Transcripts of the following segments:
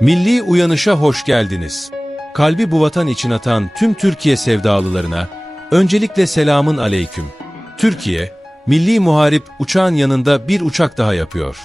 Milli uyanışa hoş geldiniz. Kalbi bu vatan için atan tüm Türkiye sevdalılarına öncelikle selamın aleyküm. Türkiye, Milli Muharip uçağın yanında bir uçak daha yapıyor.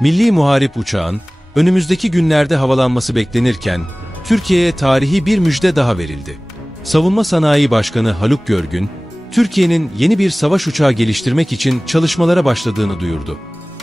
Milli Muharip uçağın önümüzdeki günlerde havalanması beklenirken Türkiye'ye tarihi bir müjde daha verildi. Savunma Sanayi Başkanı Haluk Görgün, Türkiye'nin yeni bir savaş uçağı geliştirmek için çalışmalara başladığını duyurdu.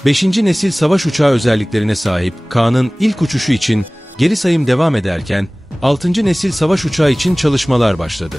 5. nesil savaş uçağı özelliklerine sahip Kaan'ın ilk uçuşu için geri sayım devam ederken 6. nesil savaş uçağı için çalışmalar başladı.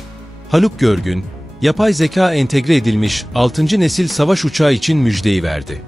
Haluk Görgün, yapay zeka entegre edilmiş 6. nesil savaş uçağı için müjdeyi verdi.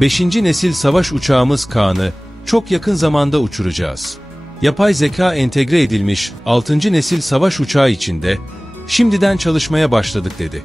5. nesil savaş uçağımız Kaan'ı çok yakın zamanda uçuracağız. Yapay zeka entegre edilmiş 6. nesil savaş uçağı içinde şimdiden çalışmaya başladık dedi.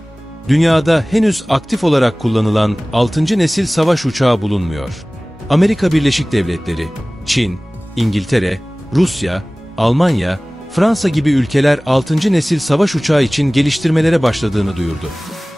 Dünyada henüz aktif olarak kullanılan 6. nesil savaş uçağı bulunmuyor. Amerika Birleşik Devletleri, Çin, İngiltere, Rusya, Almanya, Fransa gibi ülkeler 6. nesil savaş uçağı için geliştirmelere başladığını duyurdu.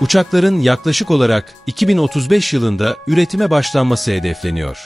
Uçakların yaklaşık olarak 2035 yılında üretime başlanması hedefleniyor.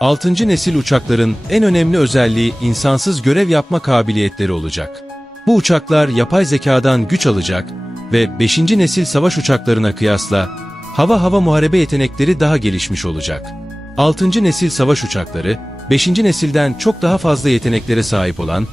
6. nesil uçakların en önemli özelliği insansız görev yapma kabiliyetleri olacak. Bu uçaklar yapay zekadan güç alacak ve 5. nesil savaş uçaklarına kıyasla hava-hava muharebe yetenekleri daha gelişmiş olacak. 6. nesil savaş uçakları, 5. nesilden çok daha fazla yeteneklere sahip olan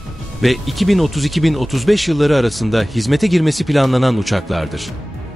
ve 2030-2035 yılları arasında hizmete girmesi planlanan uçaklardır.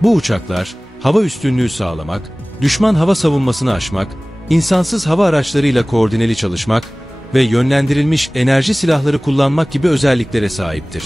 Bu uçaklar, hava üstünlüğü sağlamak, düşman hava savunmasını aşmak, insansız hava araçlarıyla koordineli çalışmak ve yönlendirilmiş enerji silahları kullanmak gibi özelliklere sahiptir.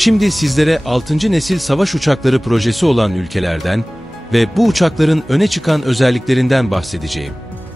Şimdi sizlere 6. nesil savaş uçakları projesi olan ülkelerden ve bu uçakların öne çıkan özelliklerinden bahsedeceğim.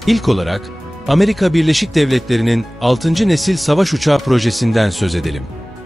İlk olarak Amerika Birleşik Devletleri'nin 6. nesil savaş uçağı projesinden söz edelim.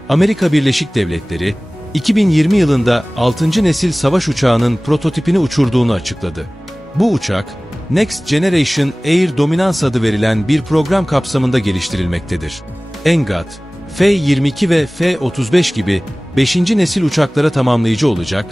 Amerika Birleşik Devletleri 2020 yılında 6. nesil savaş uçağının prototipini uçurduğunu açıkladı. Bu uçak Next Generation Air Dominance adı verilen bir program kapsamında geliştirilmektedir. ENGAD, F-22 ve F-35 gibi 5. nesil uçaklara tamamlayıcı olacak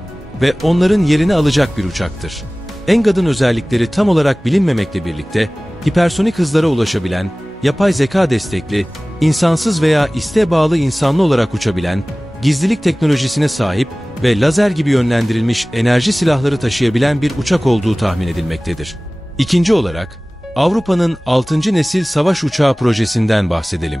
ve onların yerini alacak bir uçaktır. ENGAD'ın özellikleri tam olarak bilinmemekle birlikte hipersonik hızlara ulaşabilen, yapay zeka destekli, insansız veya isteğe bağlı insanlı olarak uçabilen, gizlilik teknolojisine sahip ve lazer gibi yönlendirilmiş enerji silahları taşıyabilen bir uçak olduğu tahmin edilmektedir. İkinci olarak, Avrupa'nın 6. nesil savaş uçağı projesinden bahsedelim.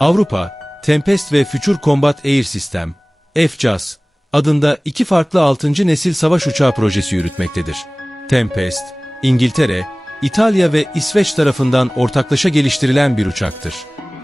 Avrupa, Tempest ve Future Combat Air System, FCAS adında iki farklı 6. nesil savaş uçağı projesi yürütmektedir. Tempest, İngiltere, İtalya ve İsveç tarafından ortaklaşa geliştirilen bir uçaktır.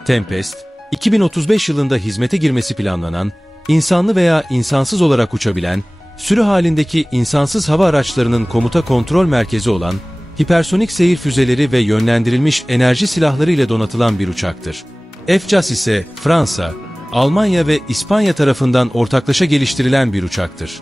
Tempest, 2035 yılında hizmete girmesi planlanan, insanlı veya insansız olarak uçabilen, sürü halindeki insansız hava araçlarının komuta kontrol merkezi olan, hipersonik seyir füzeleri ve yönlendirilmiş enerji silahları ile donatılan bir uçaktır. FCAS ise Fransa, Almanya ve İspanya tarafından ortaklaşa geliştirilen bir uçaktır.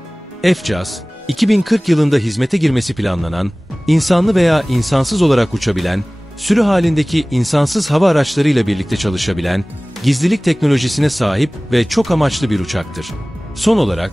FCAS, 2040 yılında hizmete girmesi planlanan, insanlı veya insansız olarak uçabilen, sürü halindeki insansız hava araçlarıyla birlikte çalışabilen, gizlilik teknolojisine sahip ve çok amaçlı bir uçaktır. Son olarak,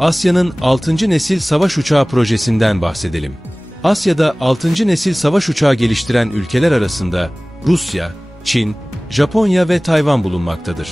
Asya'nın 6. nesil savaş uçağı projesinden bahsedelim. Asya'da 6. nesil savaş uçağı geliştiren ülkeler arasında Rusya, Çin, Japonya ve Tayvan bulunmaktadır.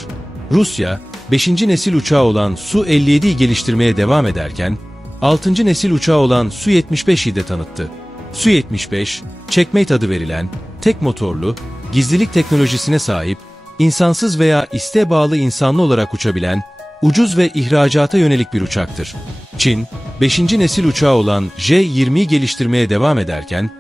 Rusya, 5. nesil uçağı olan Su-57'yi geliştirmeye devam ederken, 6. nesil uçağı olan Su-75'i de tanıttı. Su-75, Checkmate adı verilen, tek motorlu, gizlilik teknolojisine sahip, insansız veya isteğe bağlı insanlı olarak uçabilen, ucuz ve ihracata yönelik bir uçaktır. Çin, 5. nesil uçağı olan J-20'yi geliştirmeye devam ederken,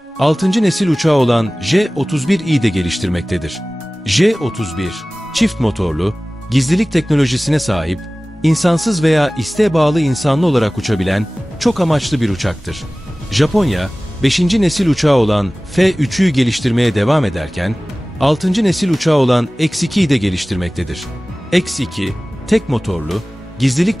6. nesil uçağı olan J-31'i de geliştirmektedir. J-31, çift motorlu, gizlilik teknolojisine sahip, insansız veya isteğe bağlı insanlı olarak uçabilen çok amaçlı bir uçaktır. Japonya, 5. nesil uçağı olan F-3'ü geliştirmeye devam ederken, 6. nesil uçağı olan X-2'yi de geliştirmektedir. X-2, tek motorlu, gizlilik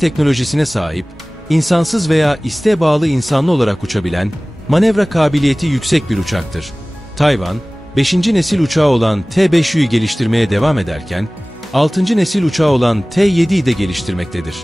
teknolojisine sahip, insansız veya isteğe bağlı insanlı olarak uçabilen, manevra kabiliyeti yüksek bir uçaktır. Tayvan, 5. nesil uçağı olan T-5'ü geliştirmeye devam ederken, 6. nesil uçağı olan T-7'yi de geliştirmektedir.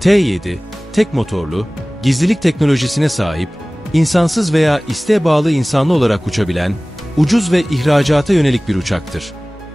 T-7, tek motorlu, gizlilik teknolojisine sahip, insansız veya isteğe bağlı insanlı olarak uçabilen, ucuz ve ihracata yönelik bir uçaktır.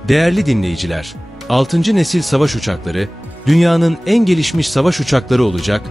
Değerli dinleyiciler, 6. nesil savaş uçakları, dünyanın en gelişmiş savaş uçakları olacak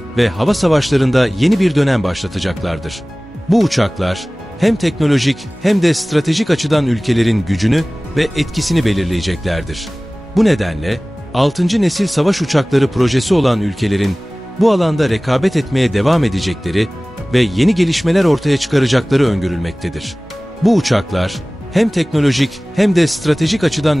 ve hava savaşlarında yeni bir dönem başlatacaklardır. Bu uçaklar, hem teknolojik hem de stratejik açıdan ülkelerin gücünü ve etkisini belirleyeceklerdir. Bu nedenle 6. nesil savaş uçakları projesi olan ülkelerin bu alanda rekabet etmeye devam edecekleri ve yeni gelişmeler ortaya çıkaracakları öngörülmektedir. Bu uçaklar hem teknolojik hem de stratejik açıdan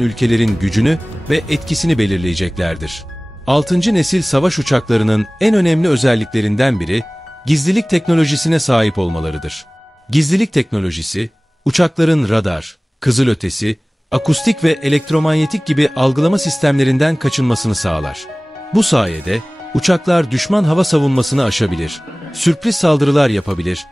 ülkelerin gücünü ve etkisini belirleyeceklerdir. 6. nesil savaş uçaklarının en önemli özelliklerinden biri gizlilik teknolojisine sahip olmalarıdır. Gizlilik teknolojisi, uçakların radar, kızılötesi, akustik ve elektromanyetik gibi algılama sistemlerinden kaçınmasını sağlar. Bu sayede uçaklar düşman hava savunmasını aşabilir, sürpriz saldırılar yapabilir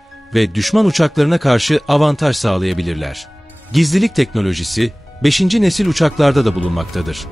ve düşman uçaklarına karşı avantaj sağlayabilirler. Gizlilik teknolojisi 5. nesil uçaklarda da bulunmaktadır.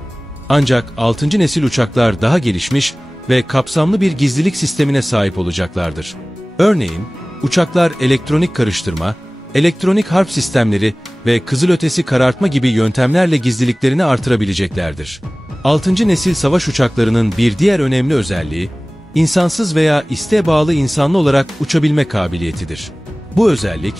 Ancak 6. nesil uçaklar daha gelişmiş ve kapsamlı bir gizlilik sistemine sahip olacaklardır. Örneğin, uçaklar elektronik karıştırma, elektronik harp sistemleri ve kızılötesi karartma gibi yöntemlerle gizliliklerini artırabileceklerdir. 6. nesil savaş uçaklarının bir diğer önemli özelliği, insansız veya isteğe bağlı insanlı olarak uçabilme kabiliyetidir. Bu özellik,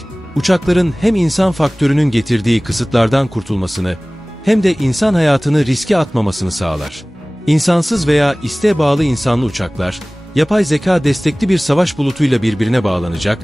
uçakların hem insan faktörünün getirdiği kısıtlardan kurtulmasını hem de insan hayatını riske atmamasını sağlar. İnsansız veya isteğe bağlı insanlı uçaklar, yapay zeka destekli bir savaş bulutuyla birbirine bağlanacak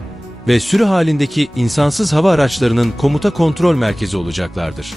ve sürü halindeki insansız hava araçlarının komuta kontrol merkezi olacaklardır.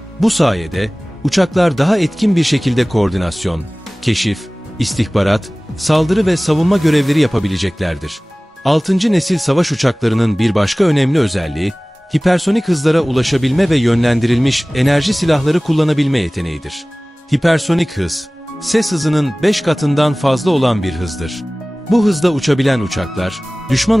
Bu sayede uçaklar daha etkin bir şekilde koordinasyon, keşif, istihbarat, saldırı ve savunma görevleri yapabileceklerdir. 6. nesil savaş uçaklarının bir başka önemli özelliği, hipersonik hızlara ulaşabilme ve yönlendirilmiş enerji silahları kullanabilme yeteneğidir. Hipersonik hız, ses hızının 5 katından fazla olan bir hızdır. Bu hızda uçabilen uçaklar, düşman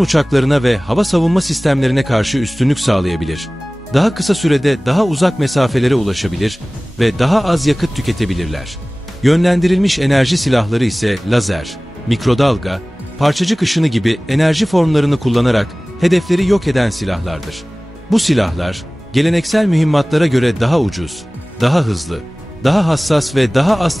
uçaklarına ve hava savunma sistemlerine karşı üstünlük sağlayabilir. Daha kısa sürede daha uzak mesafelere ulaşabilir ve daha az yakıt tüketebilirler. Yönlendirilmiş enerji silahları ise lazer, mikrodalga, parçacık ışını gibi enerji formlarını kullanarak hedefleri yok eden silahlardır. Bu silahlar, geleneksel mühimmatlara göre daha ucuz, daha hızlı, daha hassas ve daha az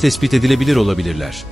tespit edilebilir olabilirler.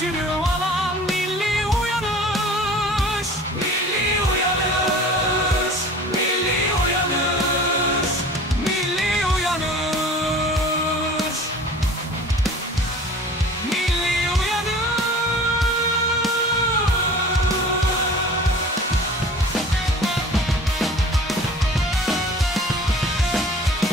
you do all of